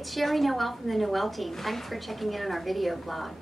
it's Sherry Noel from the Noel team. Thanks for checking in on our video blog.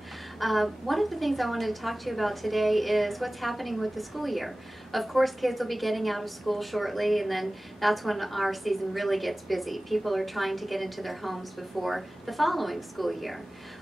Uh, one of the things I wanted to talk to you about today is what's happening with the school year. Of course, kids will be getting out of school shortly, and then that's when our season really gets busy. People are trying to get into their homes before the following school year.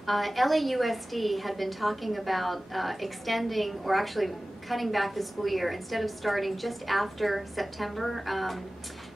Uh, LAUSD had been talking about uh, extending, or actually cutting back the school year. Instead of starting just after September, um,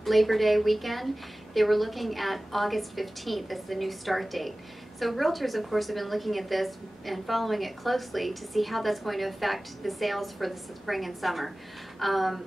Labor Day weekend, they were looking at August 15th as the new start date. So realtors, of course, have been looking at this and following it closely to see how that's going to affect the sales for the spring and summer. Um,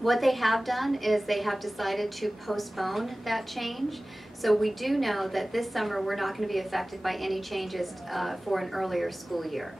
what they have done is they have decided to postpone that change. So we do know that this summer we're not going to be affected by any changes uh, for an earlier school year.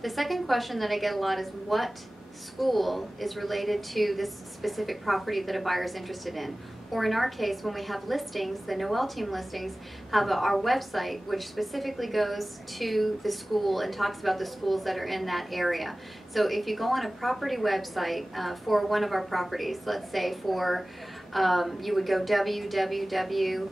The second question that I get a lot is what school is related to this specific property that a buyer is interested in. Or in our case, when we have listings, the Noel team listings have a, our website which specifically goes to the school and talks about the schools that are in that area. So if you go on a property website uh, for one of our properties, let's say for, um, you would go www.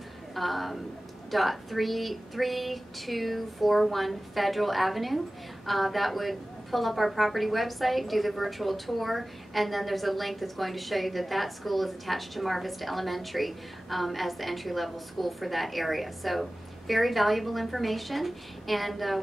Um, dot three three two four one Federal Avenue. Uh, that would pull up our property website, do the virtual tour, and then there's a link that's going to show you that that school is attached to Mar Vista Elementary um, as the entry-level school for that area. So very valuable information, and uh,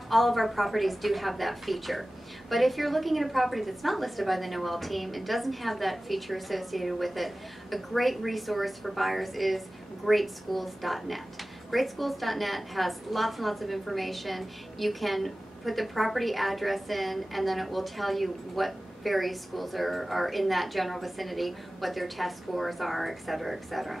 all of our properties do have that feature. But if you're looking at a property that's not listed by the Noel team and doesn't have that feature associated with it, a great resource for buyers is greatschools.net. Greatschools.net has lots and lots of information. You can put the property address in, and then it will tell you what various schools are, are in that general vicinity, what their test scores are, et cetera, et cetera.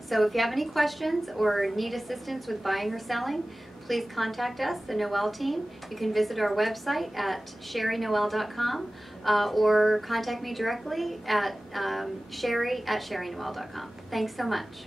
So if you have any questions or need assistance with buying or selling, please contact us, the Noel team. You can visit our website at sherrynoel.com uh, or contact me directly at um, sherry at sherrynoel.com. Thanks so much.